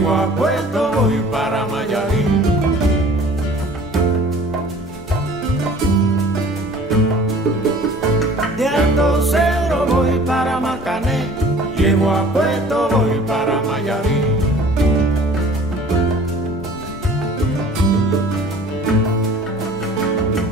llego a Puerto, voy para Mayarín. De Alto voy para Marcané, llego a Puerto, voy para Mayarín.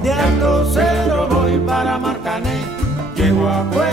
De Alto voy para Marcané, llego a Puerto,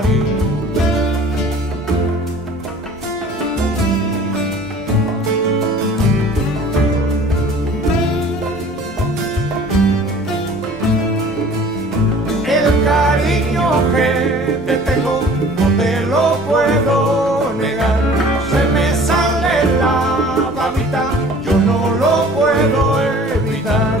yo no lo puedo evitar.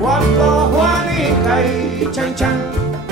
Cuando Juanita y Chan Chan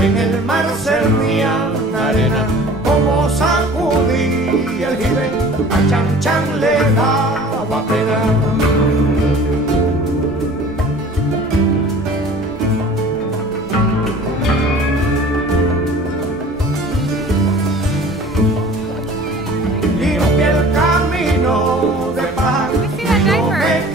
en el mar servían arena,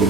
De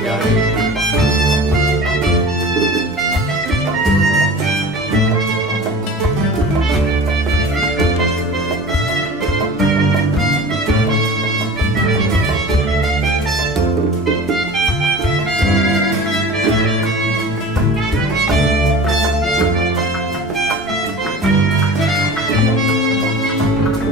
para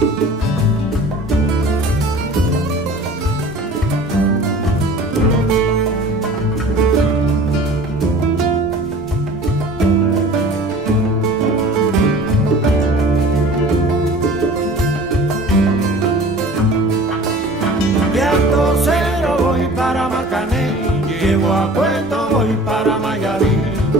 Mayarín. De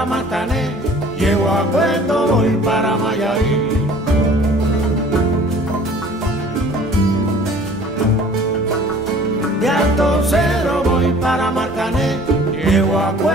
para Marcané, llego a Puerto, voy para Mayarín. De Alto Cedro voy para Marcané, llego a Puerto,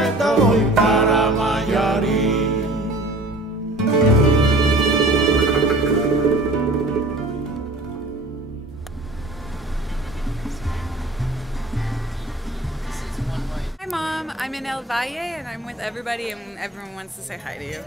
Mom. I'm in El Valle and I'm with everybody, and everyone wants to say hi to you.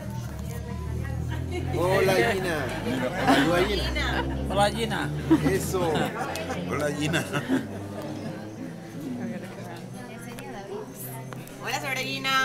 Hola Gina. Saluda Gina. Hola Gina. Eso. Hola Gina. Hola, Sabrina.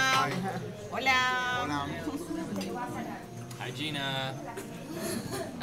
Hola. Hi Gina.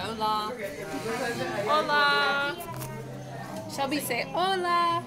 Hola. Hola. Shelby, say hola.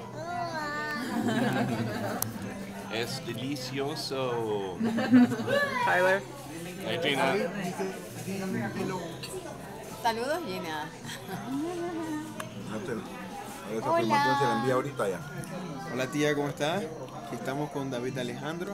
Es delicioso. Tyler. Hi Gina. Saludos, Gina. Esa información se la envía ahorita ya. Hola tía, ¿cómo estás? Aquí estamos con David Alejandro,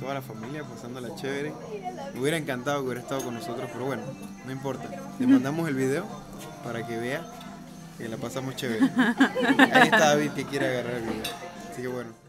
toda la familia pasándola chévere. Me hubiera encantado que hubiera estado con nosotros, pero bueno, no importa. Le mandamos el video para que vea que la pasamos chévere. Ahí está David que quiere agarrar el video. Así que bueno.